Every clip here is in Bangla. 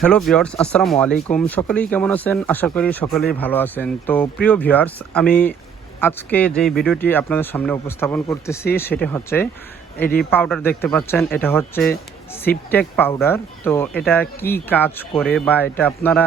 হ্যালো ভিউয়ার্স আসসালামু আলাইকুম সকলেই কেমন আছেন? আশা করি সকলেই ভালো আছেন। তো প্রিয় ভিউয়ার্স আমি আজকে যেই ভিডিওটি আপনাদের সামনে উপস্থাপন করতেছি, সেটা হচ্ছে এটি পাউডার দেখতে পাচ্ছেন, এটা হচ্ছে সিপটেক পাউডার তো এটা কি কাজ করে বা এটা আপনারা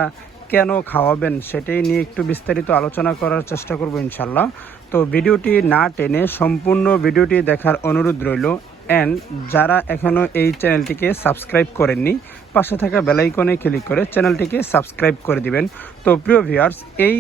কেন খাওয়াবেন, সেটাই নিয়ে একটু বিস্তারিত আলোচনা করার চেষ্টা করব ইনশাল্লাহ তো ভিডিওটি না টেনে সম্পূর্ণ ভিডিওটি দেখার অনুরোধ রইল। অ্যান্ড যারা এখনও এই চ্যানেলটিকে সাবস্ক্রাইব করেননি, পাশে থাকা বেলাইকনে ক্লিক করে চ্যানেলটিকে সাবস্ক্রাইব করে দিবেন। তো প্রিয় ভিউয়ার্স এই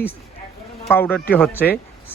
পাউডারটি হচ্ছে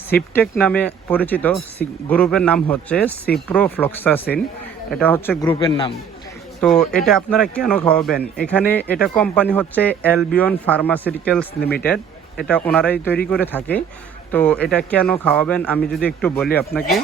সিপটেক নামে পরিচিত। গ্রুপের নাম হচ্ছে সিপ্রোফ্লক্সাসিন এটা হচ্ছে গ্রুপের নাম। তো এটা আপনারা কেন খাওয়াবেন? এখানে এটা কোম্পানি হচ্ছে অ্যালবিয়ন ফার্মাসিউটিক্যালস লিমিটেড এটা ওনারাই তৈরি করে থাকে। তো এটা কেন খাওয়াবেন? আমি যদি একটু বলি আপনাকে।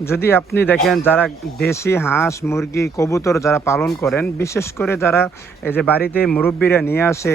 যদি আপনি দেখেন যারা দেশি হাঁস, মুরগি, কবুতর যারা পালন করেন, বিশেষ করে যারা এই যে বাড়িতে মুরব্বীরা নিয়ে আসে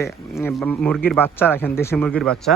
মুরগির বাচ্চা রাখেন, দেশি মুরগির বাচ্চা,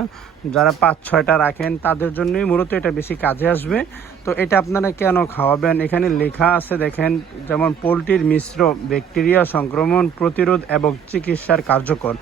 যারা পাঁচ, ছয়টা রাখেন, তাদের জন্যই মূলত এটা বেশি কাজে আসবে। তো এটা আপনারা কেন খাওয়াবেন? এখানে লেখা আছে, দেখেন, যেমন পোলট্রির মিশ্র ব্যাকটেরিয়া সংক্রমণ প্রতিরোধ এবং চিকিৎসার কার্যকর।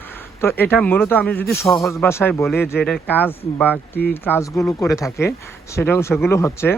তো এটা মূলত আমি যদি সহজ ভাষায় বলি যে এটার কাজ বা কি কাজগুলো করে থাকে সেটা সেগুলো হচ্ছে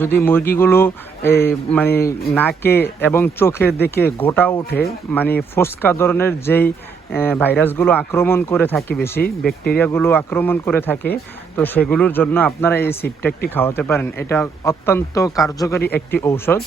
যদি মুরগিগুলো, এই মানে নাকে এবং চোখের দিকে গোটা ওঠে মানে ফোসকা ধরনের যেই ভাইরাসগুলো আক্রমণ করে থাকে বেশি, ব্যাকটেরিয়াগুলো আক্রমণ করে থাকে, তো সেগুলোর জন্য আপনারা এই সিপটেকটি খাওয়াতে পারেন। এটা অত্যন্ত কার্যকরী একটি ঔষধ।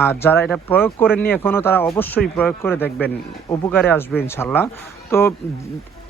আর যারা এটা প্রয়োগ করেননি এখনও তারা অবশ্যই প্রয়োগ করে দেখবেন, উপকারে আসবে ইনশাল্লাহ তো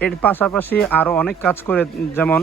এর পাশাপাশি আরও অনেক কাজ করে, যেমন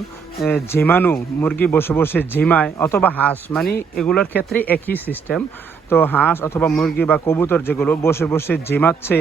ঝিমানু মুরগি বসে বসে ঝিমায় অথবা হাঁস মানে এগুলোর ক্ষেত্রে একই সিস্টেম তো হাঁস অথবা মুরগি বা কবুতর যেগুলো বসে বসে ঝিমাচ্ছে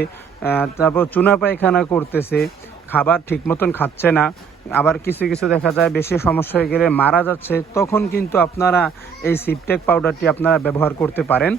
তারপর চুনা পায়খানা করতেছে, খাবার ঠিক মতন খাচ্ছে না, আবার কিছু কিছু দেখা যায় বেশি সমস্যা হয়ে গেলে মারা যাচ্ছে, তখন কিন্তু আপনারা এই সিপটেক পাউডারটি আপনারা ব্যবহার করতে পারেন।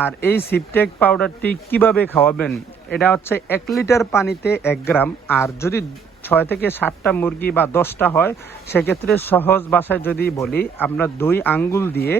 আর এই সিপটেক পাউডারটি কীভাবে খাওয়াবেন? এটা হচ্ছে এক লিটার পানিতে এক গ্রাম, আর যদি ছয় থেকে সাতটা মুরগি বা দশটা হয়, সেক্ষেত্রে সহজ ভাষায় যদি বলি, আমরা দুই আঙ্গুল দিয়ে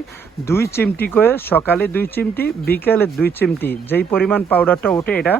দুই চিমটি করে সকালে দুই চিমটি, বিকেলে দুই চিমটি, যেই পরিমাণ পাউডারটা ওঠে এটা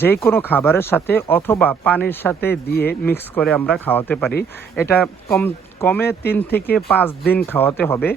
যে কোনো খাবারের সাথে অথবা পানির সাথে দিয়ে মিক্স করে আমরা খাওয়াতে পারি। এটা কম, কমে তিন থেকে পাঁচ দিন খাওয়াতে হবে,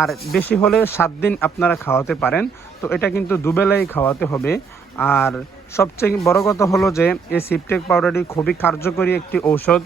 আর বেশি হলে সাত দিন আপনারা খাওয়াতে পারেন। তো এটা কিন্তু দুবেলাই খাওয়াতে হবে। আর সবচেয়ে বড় কথা হলো যে, এই সিপটেক পাউডারটি খুবই কার্যকরী একটি ঔষধ।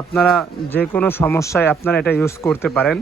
আপনারা যে কোনো সমস্যায় আপনারা এটা ইউজ করতে পারেন।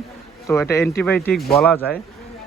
তো এটা অ্যান্টিবায়োটিক বলা যায়।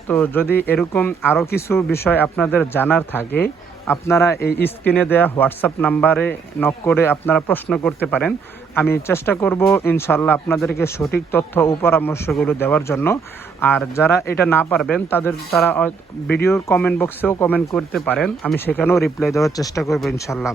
তো যদি এরকম আরও কিছু বিষয় আপনাদের জানার থাকে, আপনারা এই স্ক্রিনে দেওয়া হোয়াটসঅ্যাপ নাম্বারে নক করে আপনারা প্রশ্ন করতে পারেন। আমি চেষ্টা করব ইনশাল্লাহ আপনাদেরকে সঠিক তথ্য ও পরামর্শগুলো দেওয়ার জন্য। আর যারা এটা না পারবেন, তাদের, তারা ভিডিওর কমেন্ট বক্সেও কমেন্ট করতে পারেন। আমি সেখানেও রিপ্লাই দেওয়ার চেষ্টা করব ইনশাল্লাহ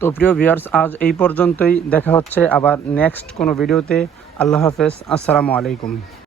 তো প্রিয় ভিউয়ার্স, আজ এই পর্যন্তই। দেখা হচ্ছে আবার নেক্সট কোনো ভিডিওতে। আল্লাহ হাফেজ। আসসালামু আলাইকুম।